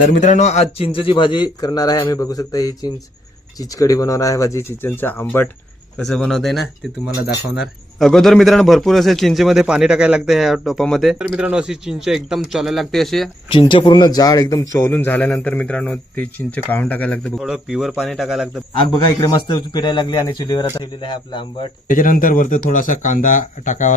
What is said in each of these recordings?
तर मित्रांनो आज चिंचची भाजी करणार आहे. आम्ही बघू शकता ही चिंच चिचकडी बनवणार आहे. भाजी चिंचचं आंबट कसं बनवत ना ते तुम्हाला दाखवणार. अगोदर मित्रांनो भरपूर असे चिंचेमध्ये पाणी टाकायला लागते ह्या टोपामध्ये. तर मित्रांनो अशी चिंच एकदम चोलायला लागते असे चिंच पूर्ण जाड एकदम चोलून झाल्यानंतर मित्रांनो ते चिंच काढून टाकायला लागतं. थोडं प्युअर पाणी टाकायला लागतं. आग बघा इकडे मस्त पिढायला लागली आणि चुलीवर आता आहे आपलं आंबट. त्याच्यानंतर वरती थोडासा कांदा टाकावा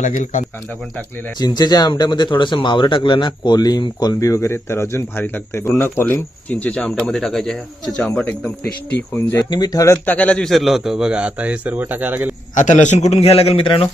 लागेल. कांदा पण टाकलेला आहे. चिंचेच्या आमट्यामध्ये थोडंसं मावरं टाकलं ना कोलिम कोलंबी वगैरे तर अजून भारी लागतंय पूर्ण कोलिम चिंचेच्या आमट्यामध्ये टाकायचे आहे. चिंचेचं आंबट एकदम टेस्टी होऊन जाईल. मी ठळद टाकायलाच विसरलो होतो. बघा आता हे सर्व टाकायला लागेल. आता लसूण कुठून घ्यायला लागेल मित्रांनो?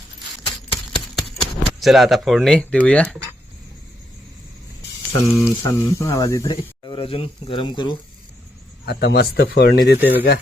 चला आता फोडणी देऊया. सन सन आवाज येत आहे अजून गरम करू. आता मस्त फोडणी देते बघा.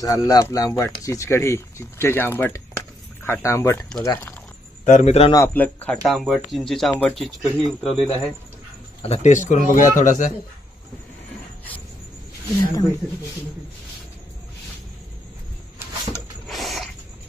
झालं आपलं आंबट चिचकढी चिंचेचे आंबट खाटा आंबट बघा. तर मित्रांनो आपलं खाटा आंबट चिंचेचं आंबट चिचकढी उतरवलेलं आहे. आता टेस्ट करून बघूया थोडासा.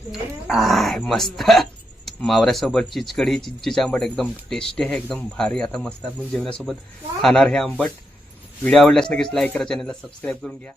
आय मस्त. मावऱ्यासोबत चिचकढी चिंचेचे आंबट एकदम टेस्टी आहे एकदम भारी. आता मस्त आपण जेवणासोबत खाणार हे आंबट. व्हिडिओ आवडल्यास नक्कीच लाईक करा चॅनलला सबस्क्राईब करून घ्या.